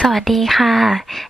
สวัสดีค่ะ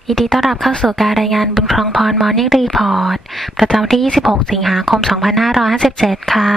ยินดีต้อนรับเข้าสู่การรายงานบุญครองพรมอร์นิ่งรีพอร์ต ประจำวันที่ 26 สิงหาคม 2557 ค่ะ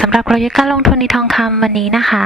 สำหรับกลยุทธ์การลงทุนในทองคำวันนี้นะคะ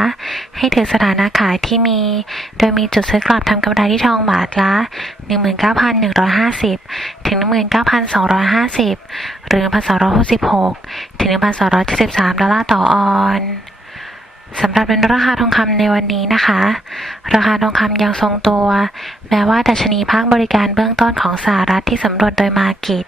ให้ถือสถานะขายที่มี โดยมีจุดซื้อกลับทำกำไรที่ทองบาทละ 19,150 ถึง 19,250 หรือ 1,266 ถึง 1,273 ดอลลาร์ต่อออนซ์ สำหรับเป็นราคาทองคำในวันนี้นะคะ ราคาทองคำยังทรงตัว แม้ว่าดัชนีภาคบริการเบื้องต้นของสหรัฐที่สำรวจโดยมากิต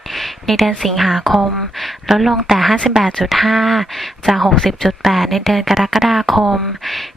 ในเดือนสิงหาคม ลดลงแต่ 58.5 จาก 60.8 ในเดือนกรกฎาคม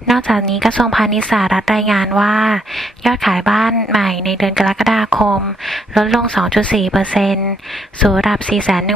นอกจากนี้กระทรวงพาณิชย์สหรัฐรายงานว่า ยอดขายบ้านใหม่ในเดือนกรกฎาคม ลดลง 2.4%สู่ระดับ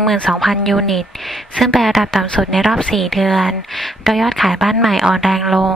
412,000 ยูนิต ซึ่งเป็นระดับต่ำสุดในรอบ 4 เดือน โดยยอดขายบ้านใหม่อ่อนแรงลง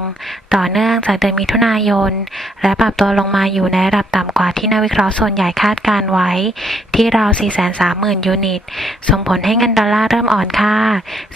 ต่อเนื่องจากเดือนมิถุนายน และปรับตัวลงมาอยู่ในระดับต่ำกว่าที่นักวิเคราะห์ส่วนใหญ่คาดการไว้ ที่ราว 430,000 ยูนิต ส่งผลให้เงินดอลลาร์เริ่มอ่อนค่า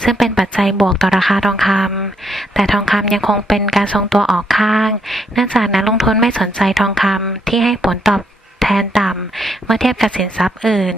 ซึ่งเป็นปัจจัยบวกต่อราคาทองคำแต่ทองคำยังคงเป็นการทรงตัวออกข้าง เนื่องจากนักลงทุนไม่สนใจทองคำที่ให้ผลตอบ แทนต่ำเมื่อเทียบกับสินทรัพย์อื่น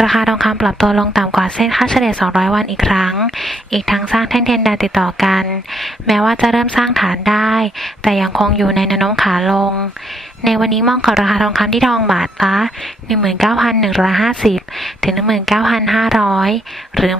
ราคาทองคำปรับตัวลงต่ำกว่าเส้นค่าเฉลี่ย 200 วันอีกครั้ง อีกทั้งสร้างแท่นเทียนแดงติดต่อกัน แม้ว่าจะเริ่มสร้างฐานได้ แต่ยังคงอยู่ในแนวโน้มขาลง ในวันนี้มองขอราคาทองคำที่ทองบาทละ19,150 ถึง 19,500 หรือ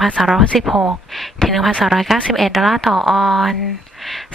1,216 ถึง 1,291 ดอลลาร์ต่อออน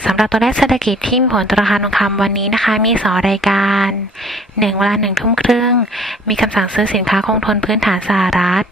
สำหรับตัวเลขเศรษฐกิจที่มีผลต่อราคาทองคำวันนี้นะคะ มีสองรายการ 1เวลาหนึ่งทุ่มครึ่ง มีคำสั่งซื้อสินค้าคงทนพื้นฐานสหรัฐ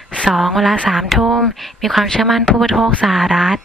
2 เวลาสามทุ่ม มีความเชื่อมั่นผู้บริโภคสหรัฐ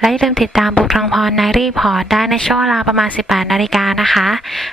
และอย่าลืมติดตามบุญครองพรในรีพอร์ตได้ในช่วงเวลาประมาณ 18 นาฬิกานะคะ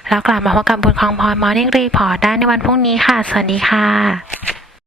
แล้วกลับมาพบกับบุญครองพรมอร์นิ่งรีพอร์ตได้ในวันพรุ่งนี้ค่ะ สวัสดีค่ะ